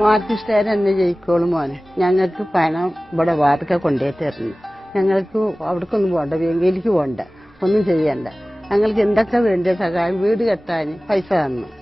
മാർക്കിഷ്ടേരെ തന്നെ ജയിക്കോളും മോനെ. ഞങ്ങൾക്ക് പണം ഇവിടെ വാർക്ക കൊണ്ടേ തരുന്നു. ഞങ്ങൾക്ക് അവിടേക്കൊന്നും പോകണ്ട വേങ്കിലേക്ക് പോകണ്ട ഒന്നും ചെയ്യണ്ട. ഞങ്ങൾക്ക് എന്തൊക്കെ വേണ്ട സഹായം? വീട് കെട്ടാൻ പൈസ തന്നു.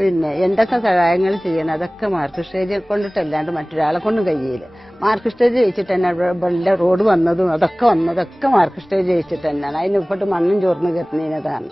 പിന്നെ എന്തൊക്കെ സഹായങ്ങൾ ചെയ്യണം? അതൊക്കെ മാർക്കിസ്റ്റേജ് കൊണ്ടിട്ടല്ലാണ്ട് മറ്റൊരാളെ കൊണ്ടും കഴിയില്ല. മാർക്കിസ്റ്റേജ് ജയിച്ചിട്ട് തന്നെ ഇവിടെ റോഡ് വന്നതും അതൊക്കെ വന്നതൊക്കെ മാർക്കിസ്റ്റേജ് ജയിച്ചിട്ട് തന്നെയാണ്. അതിന് ഇപ്പോട്ട് മണ്ണും ചോർന്ന് കെട്ടുന്നതാണ്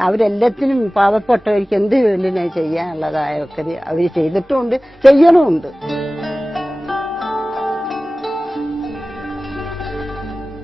അവരെല്ലാത്തിനും പാവപ്പെട്ടവർക്ക് എന്ത് വേണ്ടിനാ ചെയ്യാനുള്ളതായൊക്കെ അവർ ചെയ്തിട്ടുമുണ്ട് ചെയ്യണമുണ്ട്.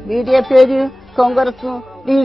ബി ഡി എഫ് കോൺഗ്രസും ഡി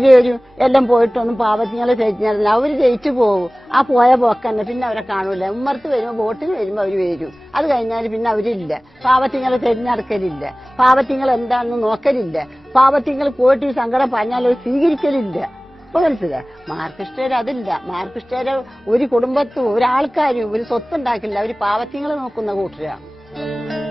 എല്ലാം പോയിട്ടൊന്നും പാവത്തിങ്ങളെ ജയിച്ചാൽ അവർ ജയിച്ചു പോകും. ആ പോയ പോക്കന്നെ പിന്നെ അവരെ കാണൂല. ഉമ്മർത്ത് വരുമ്പോൾ വോട്ടിന് വരുമ്പോൾ അവർ വരും. അത് കഴിഞ്ഞാൽ പിന്നെ അവരില്ല. പാവത്തിങ്ങളെ തിരഞ്ഞെടുക്കലില്ല പാവത്തിങ്ങൾ എന്താണെന്ന് നോക്കലില്ല. പാവത്തിങ്ങൾ പോയിട്ട് ഈ സങ്കടം പറഞ്ഞാൽ അവർ സ്വീകരിക്കലില്ല. ഇപ്പൊ മനസ്സിലായി? മാർക്കിസ്റ്റേര് അതില്ല. മാർക്കിസ്റ്റേര് ഒരു കുടുംബത്തും ഒരാൾക്കാരും ഒരു സ്വത്തുണ്ടാക്കില്ല. അവർ പാവത്തിങ്ങളെ നോക്കുന്ന കൂട്ടരാണ്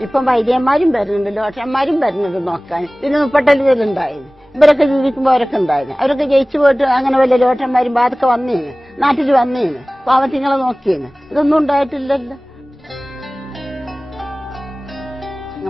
ഇപ്പം വൈദ്യന്മാരും വരുന്നുണ്ട് ഡോക്ടർമാരും വരുന്നുണ്ട് നോക്കാൻ. പിന്നെ മുപ്പട്ടലുകളുണ്ടായത് ഇവരൊക്കെ ജീവിക്കുമ്പോൾ അവരൊക്കെ ഉണ്ടായിരുന്നു. അവരൊക്കെ ജയിച്ചു പോയിട്ട് അങ്ങനെ വല്ല ലോട്ടന്മാരും ബാധൊക്കെ വന്നേന്. നാട്ടിൽ വന്നേന്. പാവത്തിങ്ങളെ നോക്കിയേന്. ഇതൊന്നും ഉണ്ടായിട്ടില്ലല്ലോ.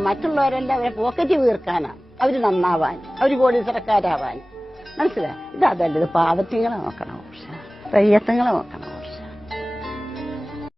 മറ്റുള്ളവരെല്ലാം അവരെ പോക്കറ്റ് വീർക്കാനാണ് അവർ നന്നാവാൻ. അവർ പോലീസറക്കാരാവാൻ മനസ്സിലായി? ഇത് അതല്ല ഇത് പാവത്തിങ്ങളെ നോക്കണം. പക്ഷെ റയ്യത്തങ്ങളെ നോക്കണം.